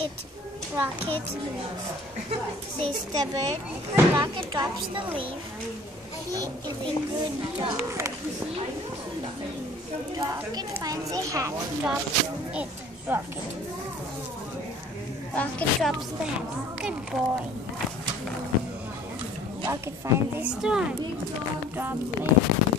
it. Rocket says the bird. Rocket drops the leaf. He is a good dog. Rocket finds a hat, drops it. Rocket. Rocket drops the hat. Good boy. Rocket finds a star. Drop it.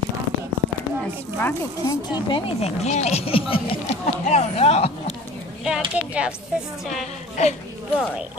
Rocket. Yes, Rocket can't keep anything, can he? I don't know. The star. Good boy.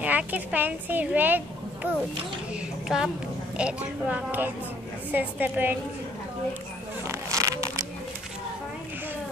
Rocket a red boot. Drop it, Rocket, says the bird.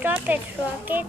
Drop it, Rocket.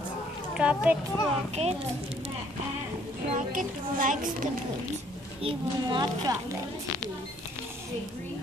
Drop it, Rocket. Rocket likes the boot. He will not drop it.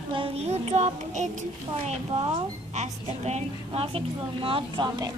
Will you drop it for a ball? asked the bird. Rocket will not drop it.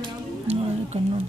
No, cannot.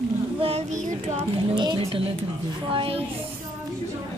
Will you drop it for a,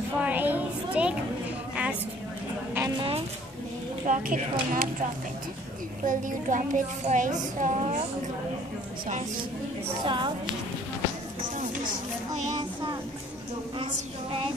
for a stick? asked Emma. Rocket will not drop it. Will you drop it for a sock? Asked sock. Oh yeah, socks. Asked Fred.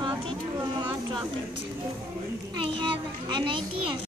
Rocket will not drop it. I have an idea.